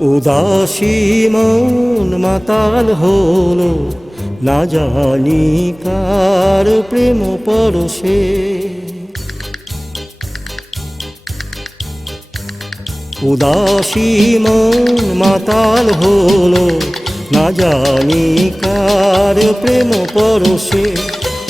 উদাসী মন মাতাল হলো, না জানি কার প্রেম পরশে। উদাসী মন মাতাল হলো, না জানি কার প্রেম পরশে।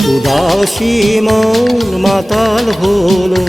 উদাসী মন মাতাল হলো,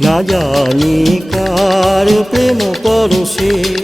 না জানি কার প্রেম পরশে।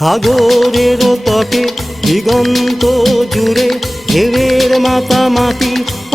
সাগরের তটে দিগন্ত জুড়ে ঢেউয়ের মাতামাতি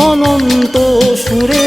অনন্ত সুরে।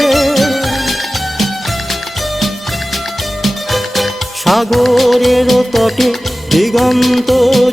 সাগরের তটে দিগন্ত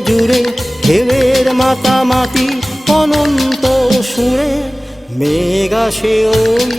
জুড়ে ঢেউয়ের মাতামাতি অনন্ত সুরে। মেঘাসে ওই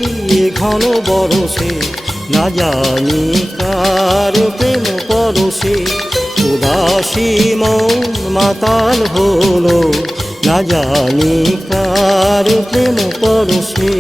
ঘন বরসে, না জানি কার প্রেম পরশে উদাসী মন মাতাল হলো। না জানি কার প্রেম পরশে।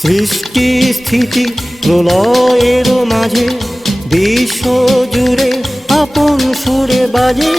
সৃষ্টি স্থিতি প্রলয়ের মাঝে বিশ্ব বাজে।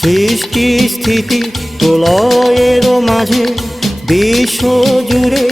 সৃষ্টি স্থিতি প্রলয়ের মাঝে, বিশ্ব জুড়ে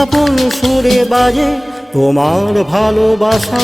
আপন সুরে বাজে। তোমার ভালোবাসা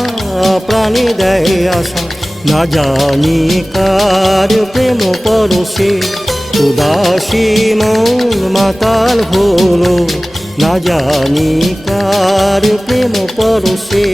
প্রাণে দেয় আশা, না জানি কার প্রেম পরশে। উদাসী মন মাতাল হলো, না জানি কার প্রেম পরশে।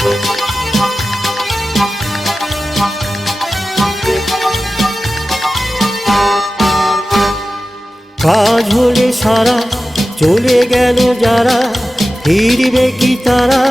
কাজ হলে সারা চলে গেল যারা, ফিরবে কি তারা?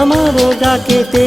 আমারও ডাকেতে।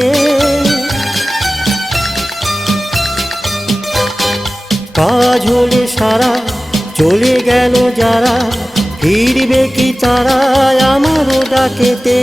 কাজ হলে সারা চলে গেল যারা, ফিরবে কি তারা? আমারও ডাকেতে।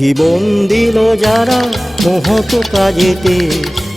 জীবন দিল যারা মহত কাজেতে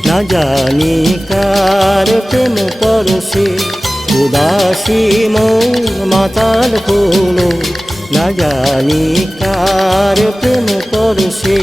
না জানি কার প্রেম পরশে। উদাসী মন মাতাল হলো, না জানি কার প্রেম পরশে।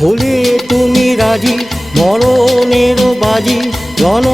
হলে তুমি রাজি, মরণের বাজি জন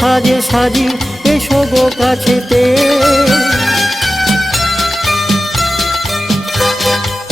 সাজে সাজি এসব কাছেতে।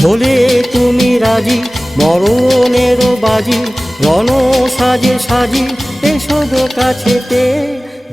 হলে তুমি রাজি, মরণের বাজি রণ সাজে সাজি এসব কাছেতে।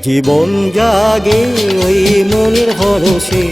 জীবন জাগে ওই মনের হরসে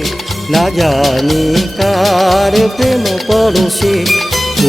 না জানি কার প্রেম পরশে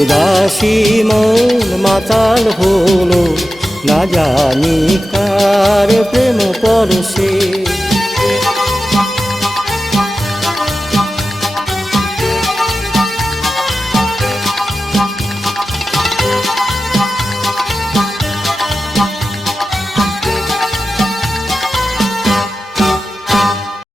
উদাসী মন মাতাল হলো। না জানি কার প্রেম পরশে।